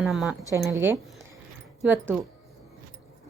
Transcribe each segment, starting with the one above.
ನಮ್ಮ ಚಾನೆಲ್ಗೆ ಇವತ್ತು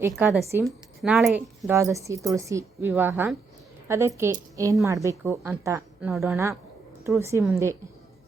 ಏಕಾದಶಿ, ನಾಳೆ ದ್ವಾದಶಿ, ತುಳಸಿ ವಿವಾಹ. ಅದಕ್ಕೆ ಏನು ಮಾಡಬೇಕು ಅಂತ ನೋಡೋಣ. ತುಳಸಿ ಮುಂದೆ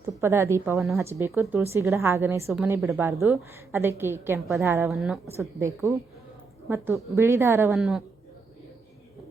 ತುಪ್ಪದ ದೀಪವನ್ನು ಹಚ್ಚಬೇಕು ತುಳಸಿ ಗಿಡ ಹಾಗೇ ಸುಮ್ಮನೆ ಬಿಡಬಾರ್ದು. ಅದಕ್ಕೆ ಕೆಂಪು ದಾರವನ್ನು ಸುತ್ತಬೇಕು ಮತ್ತು ಬಿಳಿ ದಾರವನ್ನು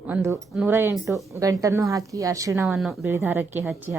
ಒಂದು ನೂರ ಎಂಟು ಗಂಟನ್ನು ಹಾಕಿ ಅರ್ಶಿಣವನ್ನು ಬಿಳಿ ದಾರಕ್ಕೆ ಹಚ್ಚಿ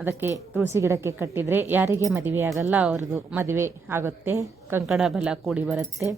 ಅದಕ್ಕೆ ತುಳಸಿ ಗಿಡಕ್ಕೆ ಕಟ್ಟಿದರೆ ಯಾರಿಗೆ ಮದುವೆ ಆಗಲ್ಲ, ಅವ್ರದ್ದು ಮದುವೆ ಆಗುತ್ತೆ, ಕಂಕಣ ಬಲ ಕೂಡಿ ಬರುತ್ತೆ.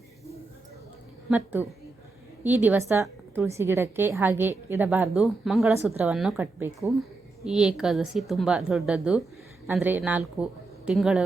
ಮತ್ತು ಈ ದಿವಸ ತುಳಸಿ ಗಿಡಕ್ಕೆ ಹಾಗೆ ಇಡಬಾರ್ದು, ಮಂಗಳಸೂತ್ರವನ್ನು ಕಟ್ಟಬೇಕು. ಈ ಏಕಾದಶಿ ತುಂಬ ದೊಡ್ಡದ್ದು. ಅಂದರೆ ನಾಲ್ಕು ತಿಂಗಳು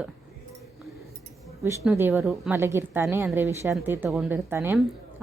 ವಿಷ್ಣು ದೇವರು ಮಲಗಿರ್ತಾನೆ, ಅಂದರೆ ವಿಶ್ರಾಂತಿ ತಗೊಂಡಿರ್ತಾನೆ.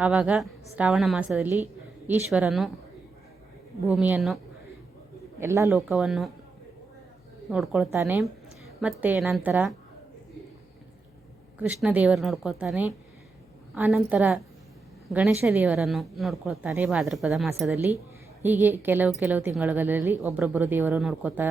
ಆವಾಗ ಶ್ರಾವಣ ಮಾಸದಲ್ಲಿ ಈಶ್ವರನು ಭೂಮಿಯನ್ನು, ಎಲ್ಲ ಲೋಕವನ್ನು ನೋಡ್ಕೊಳ್ತಾನೆ. ಮತ್ತು ನಂತರ ಕೃಷ್ಣ ದೇವರು ನೋಡ್ಕೊಳ್ತಾನೆ. ಆನಂತರ ಗಣೇಶ ದೇವರನ್ನು ನೋಡ್ಕೊಳ್ತಾನೆ ಭಾದ್ರಪದ ಮಾಸದಲ್ಲಿ. ಹೀಗೆ ಕೆಲವು ಕೆಲವು ತಿಂಗಳುಗಳಲ್ಲಿ ಒಬ್ಬರೊಬ್ಬರು ದೇವರು ನೋಡ್ಕೊತಾ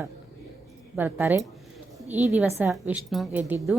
ಬರ್ತಾರೆ. ಈ ದಿವಸ ವಿಷ್ಣು ಎದ್ದಿದ್ದು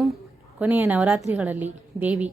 ಕೊನೆಯ ನವರಾತ್ರಿಗಳಲ್ಲಿ ದೇವಿ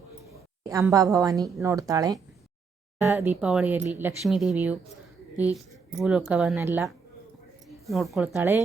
ಅಂಬಾಭವಾನಿ ನೋಡ್ತಾಳೆ. ದೀಪಾವಳಿಯಲ್ಲಿ ಲಕ್ಷ್ಮೀ ದೇವಿಯು ಈ ಭೂಲೋಕವನ್ನೆಲ್ಲ ನೋಡ್ಕೊಳ್ತಾಳೆ.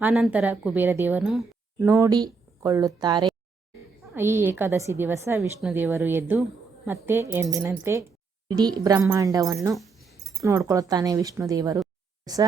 ಆನಂತರ ಕುಬೇರ ದೇವನು ನೋಡಿಕೊಳ್ಳುತ್ತಾರೆ. ಈ ಏಕಾದಶಿ ದಿವಸ ವಿಷ್ಣು ದೇವರು ಎದ್ದು ಮತ್ತೆ ಎಂದಿನಂತೆ ಇಡೀ ಬ್ರಹ್ಮಾಂಡವನ್ನು ನೋಡ್ಕೊಳ್ತಾನೆ ವಿಷ್ಣು ದೇವರು. ದಿವಸ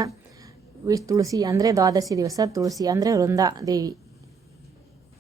ತುಳಸಿ ಅಂದರೆ ದ್ವಾದಶಿ ದಿವಸ, ತುಳಸಿ ಅಂದರೆ ವೃಂದಾದೇವಿ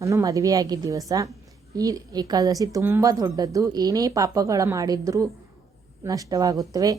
ಅನ್ನು ಮದುವೆಯಾಗಿದ್ದ ದಿವಸ. ಈ ಏಕಾದಶಿ ತುಂಬ ದೊಡ್ಡದ್ದು. ಏನೇ ಪಾಪಗಳ ಮಾಡಿದ್ರೂ ನಷ್ಟವಾಗುತ್ತವೆ.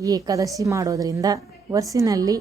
ಈ ಏಕಾದಶಿ ಮಾಡೋದರಿಂದ ವರ್ಷಿನಲ್ಲಿ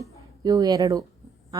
ಇವು ಎರಡು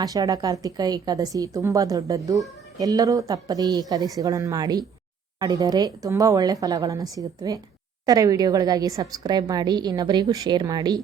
ಆಷಾಢ, ಕಾರ್ತಿಕ ಏಕಾದಶಿ ತುಂಬ ದೊಡ್ಡದ್ದು. ಎಲ್ಲರೂ ತಪ್ಪದೇ ಏಕಾದಶಿಗಳನ್ನು ಮಾಡಿ ಮಾಡಿದರೆ ತುಂಬ ಒಳ್ಳೆಯ ಫಲಗಳನ್ನು ಸಿಗುತ್ತವೆ. ಇತರ ವಿಡಿಯೋಗಳಿಗಾಗಿ ಸಬ್ಸ್ಕ್ರೈಬ್ ಮಾಡಿ, ಇನ್ನೊಬ್ಬರಿಗೂ ಶೇರ್ ಮಾಡಿ.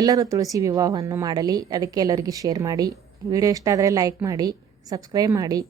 ಎಲ್ಲರೂ ತುಳಸಿ ವಿವಾಹವನ್ನು ಮಾಡಲಿ, ಅದಕ್ಕೆ ಎಲ್ಲರಿಗೂ ಶೇರ್ ಮಾಡಿ. ವಿಡಿಯೋ ಇಷ್ಟ ಆದರೆ ಲೈಕ್ ಮಾಡಿ, ಸಬ್ಸ್ಕ್ರೈಬ್ ಮಾಡಿ.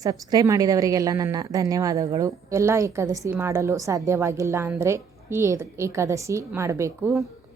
ಸಬ್ಸ್ಕ್ರೈಬ್ ಮಾಡಿದವರಿಗೆಲ್ಲ ನನ್ನ ಧನ್ಯವಾದಗಳು. ಎಲ್ಲ ಏಕಾದಶಿ ಮಾಡಲು ಸಾಧ್ಯವಾಗಿಲ್ಲ ಅಂದರೆ ಈ ಏಕಾದಶಿ ಮಾಡಬೇಕು.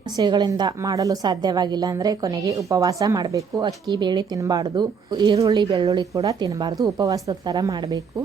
ಸಮಸ್ಯೆಗಳಿಂದ ಮಾಡಲು ಸಾಧ್ಯವಾಗಿಲ್ಲ ಅಂದರೆ ಕೊನೆಗೆ ಉಪವಾಸ ಮಾಡಬೇಕು. ಅಕ್ಕಿ, ಬೇಳೆ ತಿನ್ನಬಾರ್ದು ಈರುಳ್ಳಿ, ಬೆಳ್ಳುಳ್ಳಿ ಕೂಡ ತಿನ್ನಬಾರ್ದು ಉಪವಾಸದ ಥರ ಮಾಡಬೇಕು.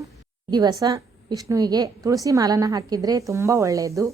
ದಿವಸ ವಿಷ್ಣುವಿಗೆ ತುಳಸಿ ಮಾಲನ ಹಾಕಿದರೆ ತುಂಬ ಒಳ್ಳೆಯದು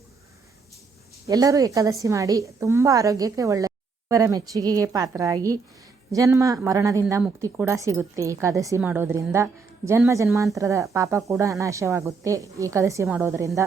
ಎಲ್ಲರೂ ಏಕಾದಶಿ ಮಾಡಿ ತುಂಬ ಆರೋಗ್ಯಕ್ಕೆ ಒಳ್ಳೆಯ ಇವರ ಮೆಚ್ಚುಗೆಗೆ ಪಾತ್ರರಾಗಿ ಜನ್ಮ ಮರಣದಿಂದ ಮುಕ್ತಿ ಕೂಡ ಸಿಗುತ್ತೆ. ಏಕಾದಶಿ ಮಾಡೋದರಿಂದ ಜನ್ಮ ಜನ್ಮಾಂತರದ ಪಾಪ ಕೂಡ ನಾಶವಾಗುತ್ತೆ. ಏಕಾದಶಿ ಮಾಡೋದರಿಂದ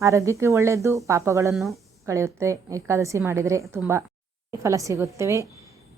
ಆರೋಗ್ಯಕ್ಕೆ ಒಳ್ಳೆಯದು ಪಾಪಗಳನ್ನು ಕಳೆಯುತ್ತೆ. ಏಕಾದಶಿ ಮಾಡಿದರೆ ತುಂಬ ಫಲ ಸಿಗುತ್ತವೆ.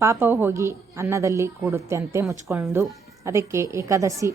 ಪಾಪವು ಹೋಗಿ ಅನ್ನದಲ್ಲಿ ಕೂಡುತ್ತೆ ಅಂತೆ ಮುಚ್ಕೊಂಡು ಅದಕ್ಕೆ ಏಕಾದಶಿ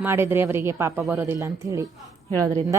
ಮಾಡಿದರೆ ಅವರಿಗೆ ಪಾಪ ಬರೋದಿಲ್ಲ ಅಂಥೇಳಿ ಹೇಳೋದ್ರಿಂದ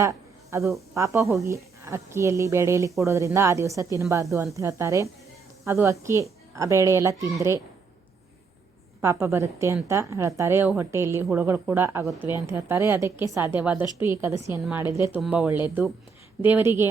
ಅದು ಪಾಪ ಹೋಗಿ ಅಕ್ಕಿಯಲ್ಲಿ ಬೇಳೆಯಲ್ಲಿ ಕೊಡೋದ್ರಿಂದ ಆ ದಿವಸ ತಿನ್ನಬಾರ್ದು ಅಂತ ಹೇಳ್ತಾರೆ. ಅದು ಅಕ್ಕಿ, ಆ ಬೇಳೆ ಎಲ್ಲ ತಿಂದರೆ ಪಾಪ ಬರುತ್ತೆ ಅಂತ ಹೇಳ್ತಾರೆ. ಅವು ಹೊಟ್ಟೆಯಲ್ಲಿ ಹುಳುಗಳು ಕೂಡ ಆಗುತ್ತವೆ ಅಂತ ಹೇಳ್ತಾರೆ. ಅದಕ್ಕೆ ಸಾಧ್ಯವಾದಷ್ಟು ಏಕಾದಶಿಯನ್ನು ಮಾಡಿದರೆ ತುಂಬ ಒಳ್ಳೆಯದು ದೇವರಿಗೆ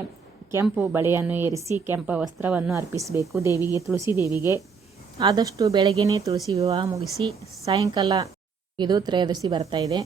ಕೆಂಪು ಬಳೆಯನ್ನು ಏರಿಸಿ ಕೆಂಪ ವಸ್ತ್ರವನ್ನು ಅರ್ಪಿಸಬೇಕು. ದೇವಿಗೆ, ತುಳಸಿ ದೇವಿಗೆ. ಆದಷ್ಟು ಬೆಳಗ್ಗೆನೇ ತುಳಸಿ ವಿವಾಹ ಮುಗಿಸಿ ಸಾಯಂಕಾಲ ಇದು ತ್ರಯೋದಶಿ ಬರ್ತಾ ಇದೆ.